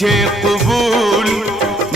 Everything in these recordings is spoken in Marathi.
तुझे कबूल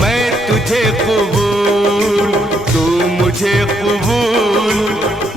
मैं तुझे कबूल तू मुझे कबूल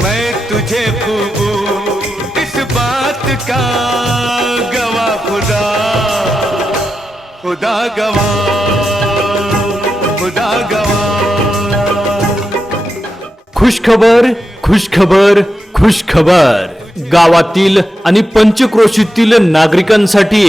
मैं तुझे कबूल। इस बात का गवा खुदा खुदा गवा खुदा गवा। खुश खबर खुश खबर खुश खबर गावातील आणि पंचक्रोशीतील नागरिकांसाठी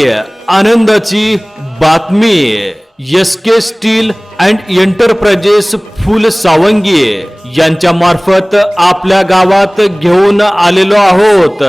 आनंदाची बातमी. S K steel and enterprises Phul Sawangi यांच्या मार्फत आपल्या गावात घेऊन आलेलो आहोत.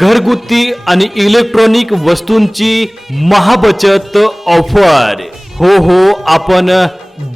घरगुती आणि इलेक्ट्रॉनिक वस्तूंची महाबचत ऑफर. हो हो आपण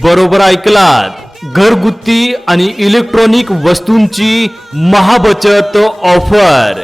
बरोबर ऐकलात. घरगुती आणि इलेक्ट्रॉनिक वस्तूंची महाबचत ऑफर.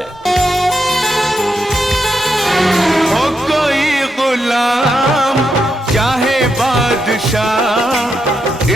गुलाम चाहे बादशाह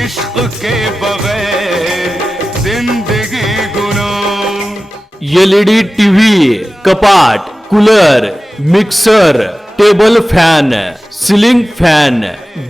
इश्क के बगैर जिंदगी गुनाह एलईडी टीव्ही कपाट cooler mixer table fan ceiling fan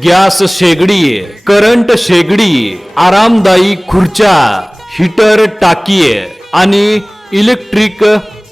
gas शेगडी करंट शेगडी आरामदायी खुर्च्या हीटर टाकी आणि इलेक्ट्रिक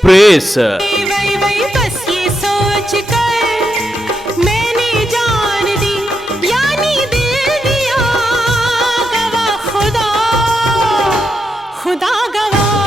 प्रेस खुदा। गवा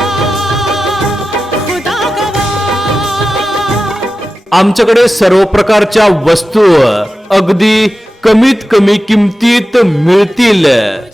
आमच्याकडे सर्व प्रकारच्या वस्तू अगदी कमीत कमी किमतीत मिळतील.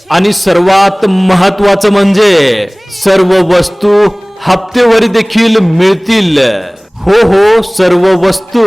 आणि सर्वात महत्वाचं म्हणजे सर्व वस्तू हप्तेवारी देखील मिळतील. हो हो सर्व वस्तू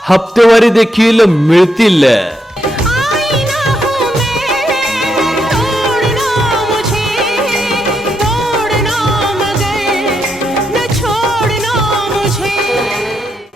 हप्तेवारी देखील मिळतील.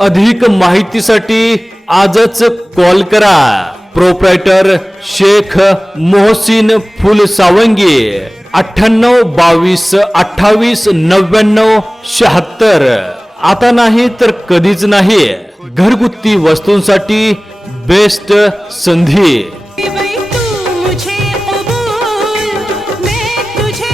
अधिक माहितीसाठी आजच कॉल करा. प्रोप्रायटर शेख मोहसिन फुलसावंगी अठ्ठ्याण्णव बावीस अठ्ठावीस नव्याण्णव शहात्तर. आता नाही तर कधीच नाही. घरगुती वस्तूंसाठी बेस्ट संधी.